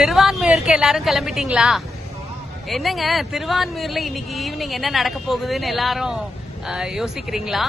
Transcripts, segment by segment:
திருவான்மையூருக்கு எல்லாரும் கிளம்பிட்டீங்களா? என்னங்க திருவான்மையூர்ல இன்னைக்கு ஈவினிங் என்ன நடக்க போகுதுன்னு எல்லாரும் யோசிக்கிறீங்களா?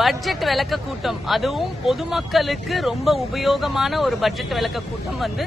பட்ஜெட் விளக்க கூட்டம் அதுவும் பொதுமக்களுக்கு ரொம்ப உபயோகமான ஒரு பட்ஜெட் விளக்க கூட்டம் வந்து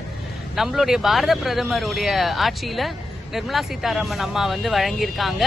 நம்மளுடைய பாரத பிரதமருடைய ஆட்சியில நிர்மலா சீதாராமன் அம்மா வந்து வழங்கியிருக்காங்க.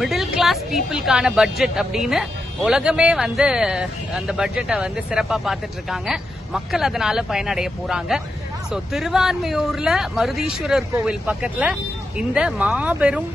மிடில் கிளாஸ் பீப்புளுக்கான பட்ஜெட் அப்படின்னு உலகமே வந்து அந்த பட்ஜெட்டை வந்து சிறப்பா பார்த்துட்டு இருக்காங்க. மக்கள் அதனால பயனடைய போறாங்க. ஸோ திருவான்மையூர்ல மருதீஸ்வரர் கோவில் பக்கத்துல இந்த மாபெரும்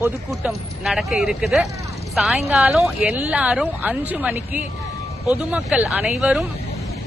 பொதுக்கூட்டம் நடக்க இருக்குது. சாயங்காலம் எல்லாரும் அஞ்சு மணிக்கு பொதுமக்கள் அனைவரும்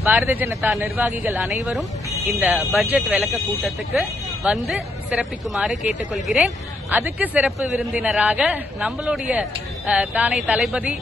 பாரதிய ஜனதா நிர்வாகிகள் அனைவரும் இந்த பட்ஜெட் விளக்க கூட்டத்துக்கு வந்து சிறப்பிக்குமாறு கேட்டுக்கொள்கிறேன். அதுக்கு சிறப்பு விருந்தினராக நம்மளுடைய தானே தானை தளபதி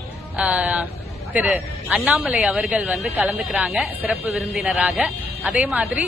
திரு அண்ணாமலை அவர்கள் வந்து கலந்துக்கிறாங்க. சிறப்பு விருந்தினராக. அதே மாதிரி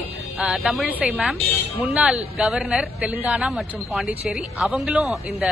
தமிழிசை மேம் முன்னாள் கவர்னர் தெலுங்கானா மற்றும் பாண்டிச்சேரி. அவங்களும் இந்த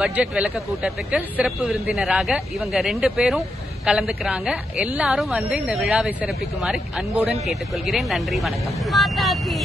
பட்ஜெட் விளக்க கூட்டத்துக்கு சிறப்பு விருந்தினராக இவங்க ரெண்டு பேரும் கலந்துக்கிறாங்க. எல்லாரும் வந்து இந்த விழாவை சிறப்பிக்குமாறு அன்புடன் கேட்டுக்கொள்கிறேன். நன்றி வணக்கம். மாதா கி.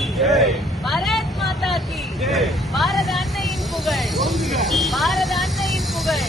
பாரத் மாதா கி. பாரத அன்னையின் புகழ். பாரத அன்னையின் புகழ்.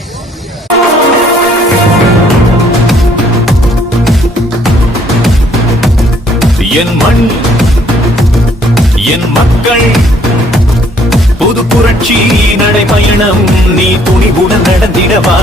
என் மண் என் மக்கள் புது புரட்சி நடைபயணம் நீ துணிவுடன் நடந்திடவா?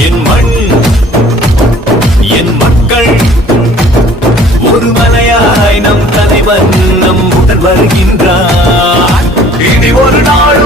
என் மண் என் மக்கள் ஒரு மலையாய் நம் தலைவன் நம் உடன் வருகின்றார். இனி ஒரு நாள்